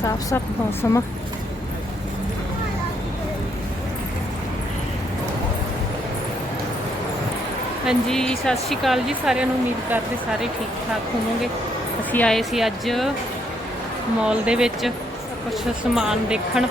ਸਾਫ਼ ਸਾਫ਼ ਮੌਸਮ ਆ। ਹਾਂਜੀ, ਸਤਿ ਸ਼੍ਰੀ ਅਕਾਲ ਜੀ ਸਾਰਿਆਂ ਨੂੰ। ਉਮੀਦ ਕਰਦੇ ਸਾਰੇ ਠੀਕ ਠਾਕ ਹੋਵੋਗੇ। ਅਸੀਂ ਆਏ ਸੀ ਅੱਜ ਮਾਲ ਦੇ ਵਿੱਚ ਕੁਝ ਸਮਾਨ ਦੇਖਣ।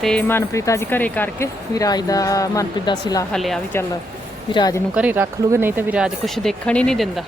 ਤੇ ਮਨਪ੍ਰੀਤ ਅੱਜ ਘਰੇ ਕਰਕੇ, ਵਿਰਾਜ ਦਾ, ਮਨਪ੍ਰੀਤ ਦਾ ਸਿਲਾਹਾ ਲਿਆ ਵੀ ਚੱਲ, ਵਿਰਾਜ ਨੂੰ ਘਰੇ ਰੱਖ ਲੂਗੇ, ਨਹੀਂ ਤਾਂ ਵਿਰਾਜ ਕੁਝ ਦੇਖਣ ਹੀ ਨਹੀਂ ਦਿੰਦਾ।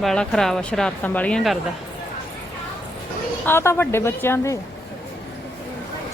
ਬਾਲਾ ਖਰਾਬ ਆ, ਸ਼ਰਾਰਤਾਂ ਵਾਲੀਆਂ ਕਰਦਾ। ਆ ਤਾਂ ਵੱਡੇ ਬੱਚਿਆਂ ਦੇ।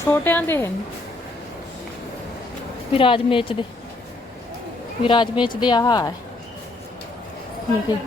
ਛੋਟਿਆਂ ਦੇ ਹੈ ਵਿਰਾਜ ਮੇਚ ਦੇ। ਵਿਰਾਜ ਮੇਚ ਦੇ ਆਹ ਹੈ। ਠੀਕ ਹੈ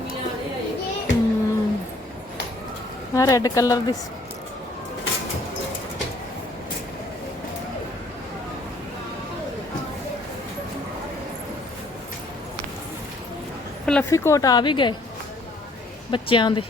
ਆ ਰੈੱਡ ਕਲਰ ਦੀ ਸ- ਫਲਫੀ ਕੋਟ ਆ ਵੀ ਗਏ ਬੱਚਿਆਂ ਦੇ।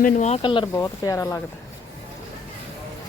ਮੈਨੂੰ ਆਹ ਕਲਰ ਬਹੁਤ ਪਿਆਰਾ ਲੱਗਦਾ।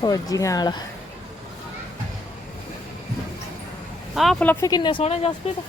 ਫੌਜੀਆਂ ਵਾਲਾ। ਆਹ ਫਲਫੀ ਕਿੰਨੇ ਸੋਹਣੇ ਜਸਪ੍ਰੀਤ।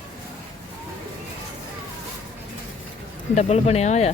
ਡਬਲ ਬਣਿਆ ਹੋਇਆ।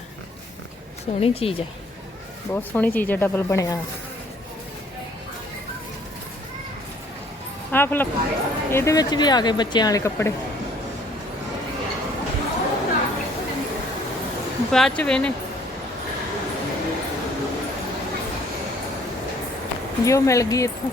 ਸੋਹਣੀ ਚੀਜ਼ ਹੈ ਬਹੁਤ ਸੋਹਣੀ ਚੀਜ਼ ਹੈ ਡਬਲ ਬਣਿਆ। ਆਹ ਫਲਫੀ ਇਹਦੇ ਵਿੱਚ ਵੀ ਆ ਗਏ ਬੱਚਿਆਂ ਵਾਲੇ ਕੱਪੜੇ। ਬਾਅਦ ਚ ਵੇਨੇ ਜੋ ਮਿਲ ਗਈ ਇੱਥੋਂ।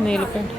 Nail paint.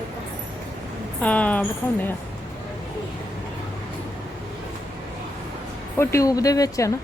ਹਾਂ ਵਿਖਾਉਂਦੇ ਆ। ਉਹ ਟਿਊਬ ਦੇ ਵਿੱਚ ਆ ਨਾ।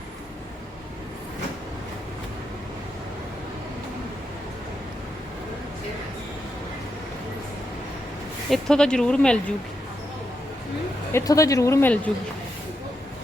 ਇੱਥੋਂ ਤਾਂ ਜ਼ਰੂਰ ਮਿਲ ਜੂਗੀ। ਇੱਥੋਂ ਤਾਂ ਜ਼ਰੂਰ ਮਿਲ ਜੂਗੀ।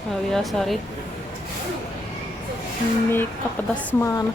ਆ ਗਿਆ ਸਾਰੇ। ਮੇਕਅਪ ਦਾ ਸਮਾਨ।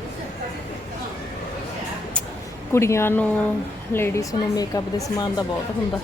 ਕੁੜੀਆਂ ਨੂੰ ਲੇਡੀਜ਼ ਨੂੰ ਮੇਕਅਪ ਦੇ ਸਮਾਨ ਦਾ ਬਹੁਤ ਹੁੰਦਾ।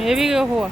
ਇਹ ਵੀ ਉਹ ਆ।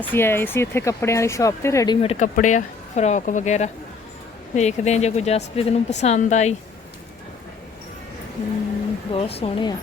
ਅਸੀਂ ਆਏ ਸੀ ਇੱਥੇ ਕੱਪੜਿਆਂ ਵਾਲੀ ਸ਼ਾਪ ਤੇ ਰੈਡੀਮੇਡ ਕੱਪੜੇ ਆ ਫਰੋਕ ਵਗੈਰਾ। ਦੇਖਦੇ ਆ ਜੇ ਕੋਈ ਜਸਪ੍ਰੀਤ ਨੂੰ ਪਸੰਦ ਆਈ। ਬਹੁਤ ਸੋਹਣੇ ਆ।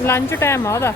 ਲੰਚ ਟਾਈਮ ਆ ਉਹਦਾ।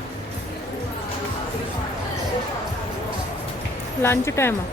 ਲੰਚ ਟਾਈਮ ਆ।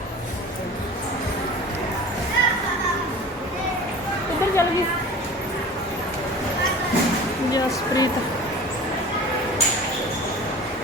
ਉੱਧਰ ਚੱਲ ਗਈ। ਜਸਪ੍ਰੀਤ।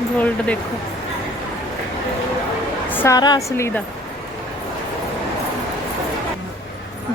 ਗੋਲਡ ਦੇਖੋ। ਸਾਰਾ ਅਸਲੀ ਦਾ।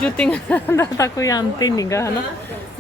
ਜੁੱਤੀਆਂ ਦਾ ਤਾਂ ਕੋਈ ਅੰਤ ਹੀ ਨਹੀਂਗਾ ਹਨਾ?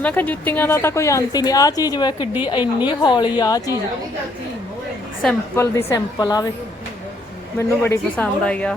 ਮੈਂ ਕਿਹਾ ਜੁੱਤੀਆਂ ਦਾ ਤਾਂ ਕੋਈ ਅੰਤ ਹੀ ਨਹੀਂ। ਆ ਚੀਜ਼ ਵੇ ਕਿੱਡੀ ਇੰਨੀ ਹੌਲੀ ਆ ਚੀਜ਼। ਸਿੰਪਲ ਦੀ ਸਿੰਪਲ ਆਵੇ ਮੈਨੂੰ ਬੜੀ ਪਸੰਦ ਆਈ ਆ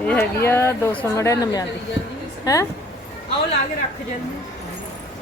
ਇਹ ਹੈਗੀ ਆ 299 ਦੀ। ਹੈ? ਆਓ ਲਾ ਕੇ ਰੱਖ ਜਾਂਦੇ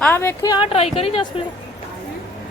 ਆ ਵੇਖੀ ਆ ਟਰਾਈ ਕਰੀ ਜਸਪ੍ਰੀਤ।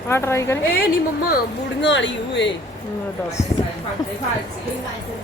ਆ ਟਰਾਈ ਕਰੀ। ਇਹ ਨਹੀਂ ਮੰਮਾ ਬੁੜੀਆਂ ਵਾਲੀ ਹੋਏ ਮੈਂ ਦੱਸ।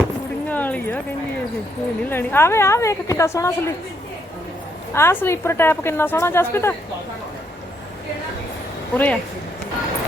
ਕੁੜੀਆਂ ਵਾਲੀ ਆ ਕਹਿੰਦੀ ਇਹ ਇਹ ਨਹੀਂ ਲੈਣੀ। ਆਵੇ ਆ ਵੇਖ ਕਿੱਡਾ ਸੋਹਣਾ ਸਲੀਪ ਆ ਸਲੀਪਰ ਟੈਪ ਕਿੰਨਾ ਸੋਹਣਾ ਜਸਪ੍ਰੀਤ। ਉਰੇ ਆ।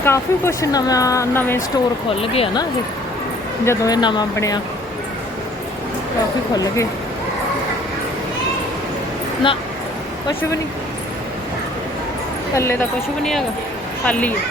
ਕਾਫੀ ਕੁਝ ਨਵਾਂ ਨਵੇਂ ਸਟੋਰ ਖੁੱਲ ਗਏ ਆ ਨਾ ਇਹ ਜਦੋਂ ਇਹ ਨਵਾਂ ਬਣਿਆ। ਕਾਫੀ ਖੁੱਲ ਗਏ। ਨਾ ਕੁਝ ਵੀ ਨਹੀਂ ਥੱਲੇ ਤਾਂ ਕੁਝ ਵੀ ਨਹੀਂ ਹੈਗਾ ਖਾਲੀ ਹੈ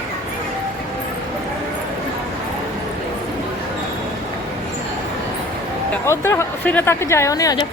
ਉਧਰ ਸਿਰੇ ਤੱਕ ਜਾਇਓ ਨੇ ਆ ਜਾ।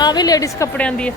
ਆ ਵੀ ਲੇਡੀਜ਼ ਕੱਪੜਿਆਂ ਦੀ ਹੈ।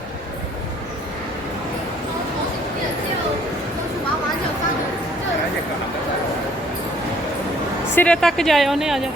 ਸਿਰੇ ਤੱਕ ਜਾਇਓ ਨੇ ਆ ਜਾ।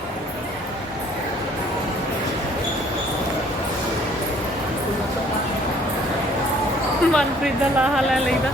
ਮਨਪ੍ਰੀਤ ਦਾ ਲਾਹਾ ਲੈ ਲਈਦਾ।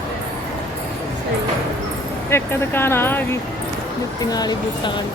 ਸਹੀ ਇੱਕ ਦੁਕਾਨ ਆ ਆ ਗਈ। ਜੁੱਤੀਆਂ ਵਾਲੀ ਬੂਟਾਂ ਵਾਲੀ।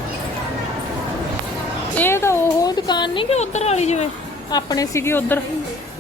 ਇਹ ਤਾਂ ਉਹ ਦੁਕਾਨ ਨਹੀਂ ਕਿ ਉਧਰ ਵਾਲੀ ਜਿਵੇਂ ਆਪਣੇ ਸੀਗੀ ਉਧਰ,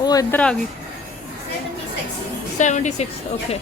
ਉਹ ਇੱਧਰ ਆ ਗਈ। 76 76 ਓਕੇ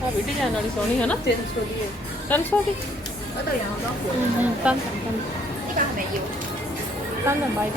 ਆ ਵੀ ਡਿਜ਼ਾਈਨ ਵਾਲੀ ਸੋਹਣੀ ਹੈ ਨਾ। 300 ਦੀ ਹੈ 300 ਦੀ 嗰度有好多款， ਹੂੰ ਹੂੰ ਤਾਂ ਤਾਂ 呢个系咪要？ ਤਾਂ ਤਾਂ ਬਾਈ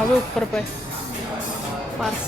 ਆਵੇ ਉੱਪਰ ਪਏ ਪਰਸ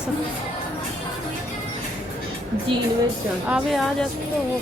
ਜੀਨ ਵਿੱਚ ਆ ਆਵੇ ਆ ਜਾ ਉਹ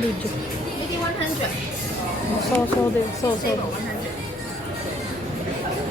ਦੂਜੇ呢啲 one hundred， 100 100 ਦੇ 100 100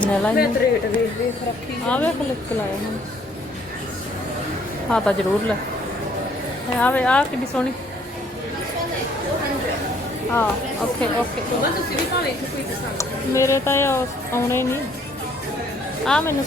ਨੇ ਲਾਈ ਮੈਂ ਰੇਟ ਵੇਖ ਵੇਖ ਰੱਖੀ ਆਵੇ ਕਲਿੱਕ ਲਾਇਆ ਹੁਣ ਆ ਤਾਂ ਜ਼ਰੂਰ ਲੈ। ਆ ਵੇ ਆ ਕਿੰਨੀ ਸੋਹਣੀ। ਆ ਓਕੇ ਓਕੇ ਮੇਰੇ ਤਾਂ ਇਹ ਆਉਣੇ ਨਹੀਂ ਆ ਮੈਨੂੰ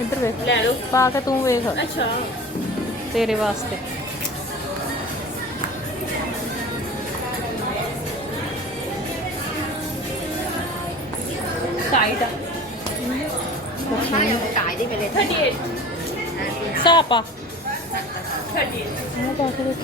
ਇੱਧਰ ਵੇਖ। ਲੈ ਲਓ। ਪਾ ਕੇ ਤੂੰ ਵੇਖ। ਅੱਛਾ। ਤੇਰੇ ਵਾਸਤੇ। ਟਾਈਟ ਆ। ਹਾਂ ਟਾਈਟ ਹੀ 38 ਸਾਪਾ 38 ਆ ਪਾ ਕੇ ਦੇਖ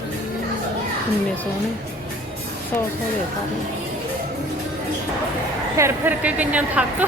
ਕਿੰਨੇ ਸੋਹਣੇ ਸੌ ਸੌ ਦੇ ਸਾਰੇ। ਫਿਰ ਫਿਰ ਕੇ ਗਈਆਂ ਥੱਕ।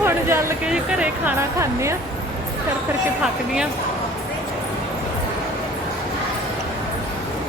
ਹੁਣ ਚੱਲ ਕੇ ਘਰੇ ਖਾਣਾ ਖਾਂਦੇ ਆ। ਫਿਰ ਫਿਰ ਕੇ ਥੱਕ ਗਈਆਂ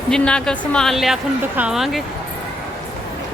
ਜਿੰਨਾ ਕੁ ਸਮਾਨ ਲਿਆ ਤੁਹਾਨੂੰ ਦਿਖਾਵਾਂਗੇ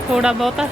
ਥੋੜਾ ਬਹੁਤਾ।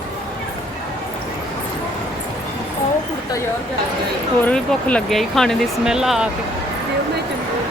ਹੋਰ ਵੀ ਭੁੱਖ ਲੱਗਿਆ ਹੀ ਖਾਣੇ ਦੀ ਸਮੈਲ ਆ ਕੇ ਤੇ ਉਹ ਮੈਂ ਚੰਗੋ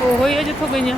ਉਹੋ ਹੀ ਆ ਜਿੱਥੋਂ ਗਈਆਂ।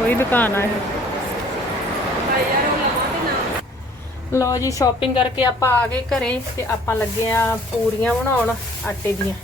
ਉਹੀ ਦੁਕਾਨ ਆ ਇਹ। ਯਾਰ ਜੀ ਸ਼ਾਪਿੰਗ ਕਰਕੇ ਆਪਾਂ ਆ ਗਏ ਘਰੇ ਤੇ ਆਪਾਂ ਲੱਗੇ ਆ ਪੂਰੀਆਂ ਬਣਾਉਣ, ਆਟੇ ਦੀਆਂ।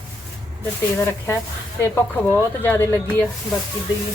ਤੇ ਤੇਲ ਰੱਖਿਆ ਤੇ ਭੁੱਖ ਬਹੁਤ ਜ਼ਿਆਦਾ ਲੱਗੀ ਆ। ਬਾਕੀ ਦੀ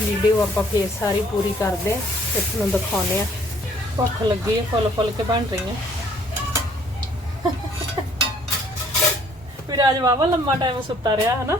ਵੀਡੀਓ ਆਪਾਂ ਫੇਰ ਸਾਰੀ ਪੂਰੀ ਕਰਦੇ ਆ ਤੇ ਤੁਹਾਨੂੰ ਦਿਖਾਉਨੇ ਆ ਭੁੱਖ ਲੱਗੀ ਆ, ਫੁੱਲ ਫੁੱਲ ਕੇ ਬਣ ਰਹੀਆਂ। ਫਿਰ ਅੱਜ ਬਾਬਾ ਲੰਮਾ ਟਾਈਮ ਸੁੱਤਾ ਰਿਹਾ, ਹਨਾ?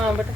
ਹਾਂ ਬੇਟਾ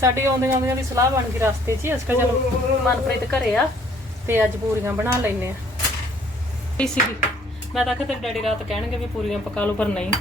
ਸਾਡੀ ਆਉਂਦੀਆਂ ਆਉਂਦੀਆਂ ਦੀ ਸਲਾਹ ਬਣ ਗਈ ਰਸਤੇ 'ਚ ਅਸੀਂ ਕਿਹਾ ਚਲੋ, ਮਨਪ੍ਰੀਤ ਘਰੇ ਆ ਤੇ ਅੱਜ ਪੂਰੀਆਂ ਬਣਾ ਲੈਨੇ ਆ ਇਹ ਸੀਗੀ। ਮੈਂ ਤਾਂ ਕਿਤੇ ਡੈਡੀ ਰਾਤ ਕਹਿਣਗੇ ਵੀ ਪੂਰੀਆਂ ਪਕਾ ਲਓ, ਪਰ ਨਹੀਂ।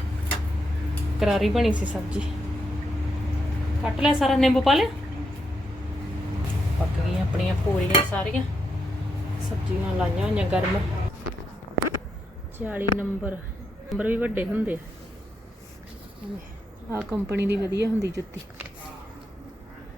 ਕਰਾਰੀ ਬਣੀ ਸੀ ਸਬਜ਼ੀ। ਕੱਟ ਲਿਆ ਸਾਰਾ, ਨਿੰਬੂ ਪਾ ਲਿਆ? ਪੱਕ ਗਈਆਂ ਆਪਣੀਆਂ, ਪੂਰੀਆਂ ਸਾਰੀਆਂ। ਸਬਜ਼ੀਆਂ ਲਾਈਆਂ ਹੋਈਆਂ ਗਰਮ। 40 ਨੰਬਰ। ਨੰਬਰ ਵੀ ਵੱਡੇ ਹੁੰਦੇ ਆ। ਆ ਕੰਪਨੀ ਦੀ ਵਧੀਆ ਹੁੰਦੀ ਜੁੱਤੀ।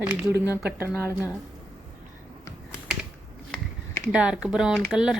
ਹਜੇ ਜੁੜੀਆਂ ਕੱਟਣ ਵਾਲੀਆਂ। ਡਾਰਕ ਬਰਾਊਨ ਕਲਰ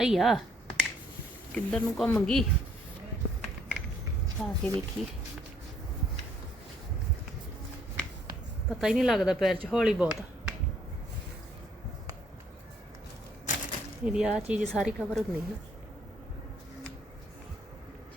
ਅਈਆ ਕਿੱਧਰ ਨੂੰ ਘੁੰਮ ਗਈ? ਆ ਕੇ ਵੇਖੀ। ਪਤਾ ਹੀ ਨਹੀਂ ਲੱਗਦਾ ਪੈਰ 'ਚ, ਹੌਲੀ ਬਹੁਤ। ਇਹਦੀ ਆ ਚੀਜ਼ ਸਾਰੀ ਕਵਰ ਹੁੰਦੀ ਹੈ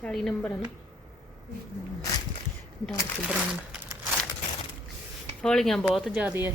40 ਨੰਬਰ ਹੈ ਨਾ। ਡਾਰਕ ਬਰਾਊਨ ਹੌਲੀਆਂ ਬਹੁਤ ਜ਼ਿਆਦਾ ਆ ਇਹ।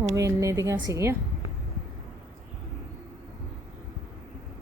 ਉਵੇਂ ਇੰਨੇ ਦੀਆਂ ਸੀਗੀਆਂ।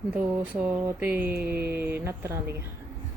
200 ਤੇ 69 ਦੀਆਂ।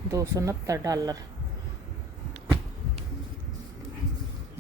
269 ਡਾਲਰ।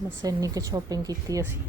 ਬਸ ਇੰਨੀ ਕੁ ਸ਼ਾਪਿੰਗ ਕੀਤੀ ਅਸੀਂ।